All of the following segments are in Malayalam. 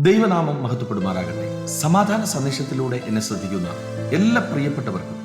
ദൈവനാമം മഹത്വപ്പെടുമാറാകട്ടെ. സമാധാന സന്ദേശത്തിലൂടെ എന്നെ ശ്രദ്ധിക്കുന്ന എല്ലാ പ്രിയപ്പെട്ടവർക്കും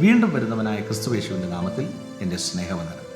വീണ്ടും വരുന്നവനായ ക്രിസ്തുവേശുവിന്റെ നാമത്തിൽ എന്റെ സ്നേഹവന്ദനം.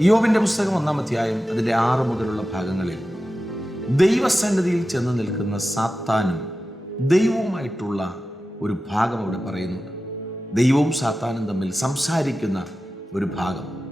യോബിന്റെ പുസ്തകം ഒന്നാം അധ്യായം അതിന്റെ ആറ് മുതലുള്ള ഭാഗങ്ങളിൽ ദൈവസന്നിധിയിൽ ചെന്ന് നിൽക്കുന്ന സാത്താനും ദൈവവുമായിട്ടുള്ള ഒരു ഭാഗം അവിടെ പറയുന്നുണ്ട്. ദൈവവും സാത്താനും തമ്മിൽ സംസാരിക്കുന്ന ഒരു ഭാഗം.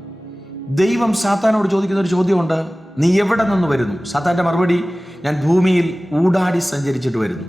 ദൈവം സാത്താനോട് ചോദിക്കുന്ന ഒരു ചോദ്യമുണ്ട്. നീ എവിടെ നിന്ന് വരുന്നു? സാത്താന്റെ മറുപടി ഞാൻ ഭൂമിയിൽ ഊടാടി സഞ്ചരിച്ചിട്ട് വരുന്നു.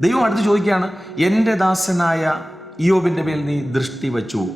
ദൈവം അടുത്ത് ചോദിക്കുകയാണ് എന്റെ ദാസനായ ഇയോബിന്റെ മേൽ നീ ദൃഷ്ടി വച്ചു?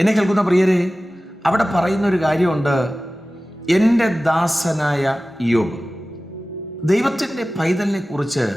എന്നെ കേൾക്കുന്ന പ്രിയരെ അവിടെ പറയുന്ന ഒരു കാര്യമുണ്ട് എന്റെ ദാസനായ ഇയോബ് ദൈവത്തിന്റെ പൈതലിനെ കുറിച്ച്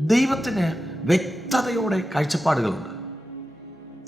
ദൈവത്തിന് വ്യക്തതയോടെ കാഴ്ചപ്പാടുകളുണ്ട്.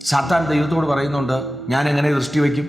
സാത്താൻ ദൈവത്തോട് പറയുന്നുണ്ട് ഞാൻ എങ്ങനെ ദൃഷ്ടി വയ്ക്കും?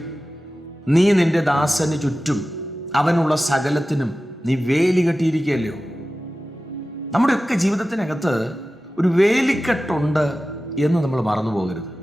നീ നിന്റെ ദാസന് ചുറ്റും അവനുള്ള സകലത്തിനും നീ വേലി കെട്ടിയിരിക്കുകയല്ലയോ? നമ്മുടെയൊക്കെ ജീവിതത്തിനകത്ത് ഒരു വേലിക്കെട്ടുണ്ട് എന്ന് നമ്മൾ മറന്നു പോകരുത്.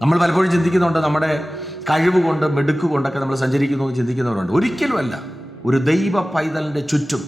നമ്മൾ പലപ്പോഴും ചിന്തിക്കുന്നുണ്ട് നമ്മുടെ കഴിവ് കൊണ്ട് മെടുക്കു കൊണ്ടൊക്കെ നമ്മൾ സഞ്ചരിക്കുന്നു എന്ന് ചിന്തിക്കുന്നവരുണ്ട്. ഒരിക്കലുമല്ല. ഒരു ദൈവ പൈതലിന്റെ ചുറ്റും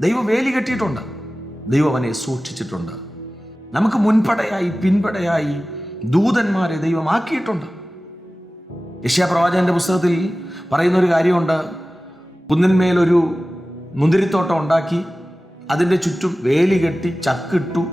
ദൈവം വേലി കെട്ടിയിട്ടുണ്ട്. ദൈവം അവനെ സൂക്ഷിച്ചിട്ടുണ്ട്. നമുക്ക് മുൻപടയായി പിൻപടയായി ദൂതന്മാരെ ദൈവമാക്കിയിട്ടുണ്ട്. ആക്കിയിട്ടുണ്ട് യഷ്യാ പ്രവാചകന്റെ പുസ്തകത്തിൽ പറയുന്നൊരു കാര്യമുണ്ട്. കുന്നിന്മേലൊരു മുന്തിരിത്തോട്ടം ഉണ്ടാക്കി അതിന്റെ ചുറ്റും വേലി കെട്ടി ചക്കിട്ടു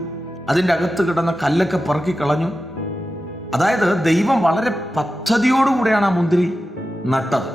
അതിന്റെ അകത്ത് കിടന്ന കല്ലൊക്കെ പറക്കി കളഞ്ഞു. അതായത് ദൈവം വളരെ പദ്ധതിയോടുകൂടെയാണ് ആ മുന്തിരി നട്ടത്.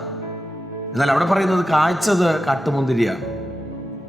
എന്നാൽ അവിടെ പറയുന്നത് കാഴ്ചത് കാട്ടുമുന്തിരിയാണ്.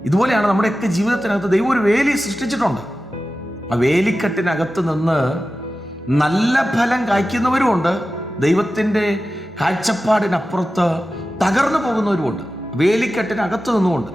ഇതുപോലെയാണ് നമ്മുടെയൊക്കെ ജീവിതത്തിനകത്ത് ദൈവം ഒരു വേലി സൃഷ്ടിച്ചിട്ടുണ്ട്. ആ വേലിക്കെട്ടിനകത്ത് നിന്ന് നല്ല ഫലം കായ്ക്കുന്നവരുമുണ്ട്. ദൈവത്തിന്റെ കാഴ്ചപ്പാടിനപ്പുറത്ത് തകർന്നു പോകുന്നവരുമുണ്ട്. വേലിക്കെട്ടിനകത്ത് നിന്നുകൊണ്ട്.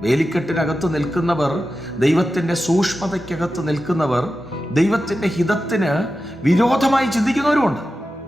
വേലിക്കെട്ടിനകത്ത് നിൽക്കുന്നവർ ദൈവത്തിന്റെ സൂക്ഷ്മതയ്ക്കകത്ത് നിൽക്കുന്നവർ ദൈവത്തിന്റെ ഹിതത്തിന് വിരോധമായി ചിന്തിക്കുന്നവരുമുണ്ട്.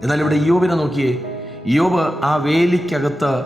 എന്നാൽ ഇവിടെ യോബിനെ നോക്കിയേ യോബ് ആ വേലിക്കകത്ത്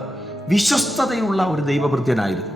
വിശ്വസ്തതയുള്ള ഒരു ദൈവഭൃത്യനായിരുന്നു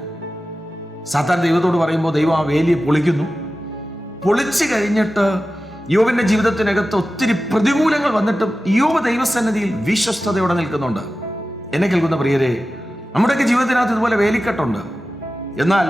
സാത്താൻ ദൈവത്തോട് പറയുമ്പോൾ ദൈവം ആ വേലിയെ പൊളിക്കുന്നു. പൊളിച്ചു കഴിഞ്ഞിട്ട് യോബിന്റെ ജീവിതത്തിനകത്ത് ഒത്തിരി പ്രതികൂലങ്ങൾ വന്നിട്ടും യോബ് ദൈവസന്നിധിയിൽ വിശ്വസ്തതയോടെ നിൽക്കുന്നുണ്ട്. എന്നെ കേൾക്കുന്ന പ്രിയരെ നമ്മുടെയൊക്കെ ജീവിതത്തിനകത്ത് ഇതുപോലെ വേലിക്കെട്ടുണ്ട്. എന്നാൽ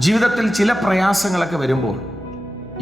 ജീവിതത്തിൽ ചില പ്രയാസങ്ങളൊക്കെ വരുമ്പോൾ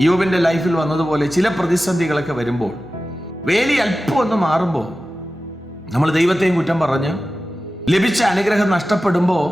യോബിന്റെ ലൈഫിൽ വന്നതുപോലെ ചില പ്രതിസന്ധികളൊക്കെ വരുമ്പോൾ വേലി അല്പം ഒന്ന് മാറുമ്പോൾ നമ്മൾ ദൈവത്തെയും കുറ്റം പറഞ്ഞ് ലഭിച്ച അനുഗ്രഹം നഷ്ടപ്പെടുമ്പോൾ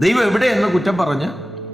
ദൈവം എവിടെയെന്ന് കുറ്റം പറഞ്ഞ്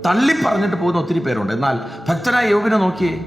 തള്ളിപ്പറഞ്ഞിട്ട് പോകുന്ന ഒത്തിരി പേരുണ്ട്. എന്നാൽ ഭക്തനായ യോബിനെ നോക്കിയേ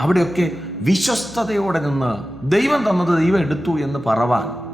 അവിടെയൊക്കെ വിശ്വസ്തയോടെ നിന്ന് ദൈവം തന്നത് ദൈവം എടുത്തു എന്ന് പറവാൻ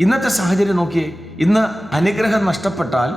ഇന്നത്തെ സാഹചര്യം നോക്കിയേ ഇന്ന് അനുഗ്രഹം നഷ്ടപ്പെട്ടാൽ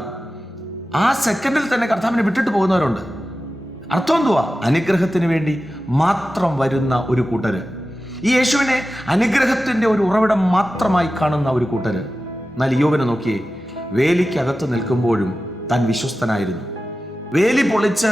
ആ സെക്കൻഡിൽ തന്നെ കർത്താവിനെ വിട്ടിട്ട് പോകുന്നവരുണ്ട്. അർത്ഥം എന്തുവാ? അനുഗ്രഹത്തിന് വേണ്ടി മാത്രം വരുന്ന ഒരു കൂട്ടര്. ഈ യേശുവിനെ അനുഗ്രഹത്തിന്റെ ഒരു ഉറവിടം മാത്രമായി കാണുന്ന ഒരു കൂട്ടര്. എന്നാൽ യോവനെ നോക്കിയേ വേലിക്കകത്ത് നിൽക്കുമ്പോഴും താൻ വിശ്വസ്തനായിരുന്നു. വേലി പൊളിച്ച്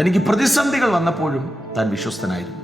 തനിക്ക് പ്രതിസന്ധികൾ വന്നപ്പോഴും താൻ വിശ്വസ്തനായിരുന്നു.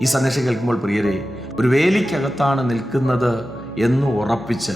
ഈ സന്ദേശം കേൾക്കുമ്പോൾ പ്രിയരെ ഒരു വേലിക്കകത്താണ് നിൽക്കുന്നത് എന്ന് ഉറപ്പിച്ച്.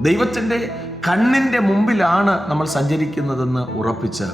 ദൈവത്തിന്റെ കണ്ണിന്റെ മുമ്പിലാണ് നമ്മൾ സഞ്ചരിക്കുന്നതെന്ന് ഉറപ്പിച്ച്.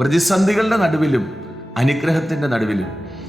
പ്രതിസന്ധികളുടെ നടുവിലും അനുഗ്രഹത്തിന്റെ നടുവിലും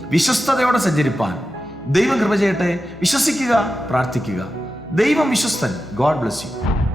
വിശ്വസ്തയോടെ സഞ്ചരിപ്പാൻ. ദൈവം കൃപ ചെയ്യട്ടെ. വിശ്വസിക്കുക പ്രാർത്ഥിക്കുക. ദൈവം വിശ്വസ്തൻ. God bless you.